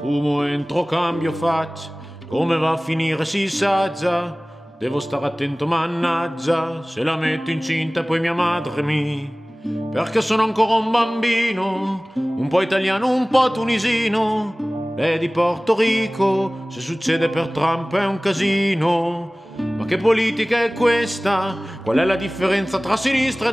altro cambio faccia. Come va a finire si sa già. Devo stare attento, mannaggia, se la metto incinta poi mia madre mi... Perché sono ancora un bambino, un po' italiano, un po' tunisino. È di Porto Rico, se succede per Trump è un casino. Ma che politica è questa? Qual è la differenza tra sinistra e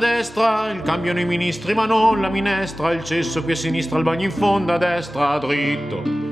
destra? Il cambiano i ministri ma non la minestra, il cesso qui a sinistra, il bagno in fondo a destra, dritto.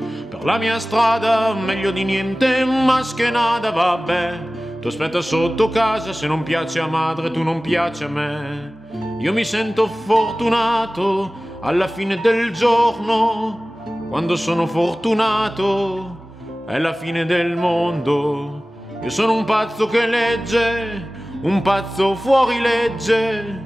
La mia strada meglio di niente, ma che nada, vabbè. Tu aspetta sotto casa, se non piace a madre tu non piaci a me. Io mi sento fortunato alla fine del giorno, quando sono fortunato è la fine del mondo. Io sono un pazzo che legge, un pazzo fuori legge,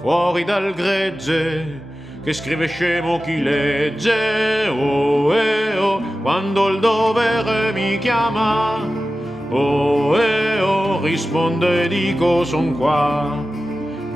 fuori dal gregge, che scrive scemo chi legge. Oh, eh, quando il dovere mi chiama, oh, eh, oh, rispondo e dico son qua.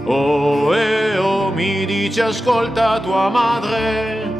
Oh, eh, oh, mi dice ascolta tua madre.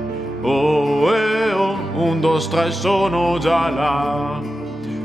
Oh, eh, oh, un, due, tre, sono già là.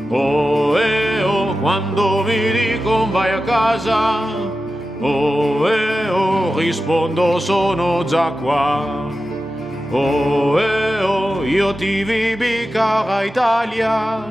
Oh, eh, oh, quando mi dicono vai a casa. Oh, eh, oh, rispondo sono già qua. Oh, eh, io ti vivi cara Italia.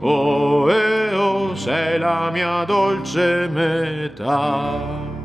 Oh, eh, oh, sei la mia dolce metà.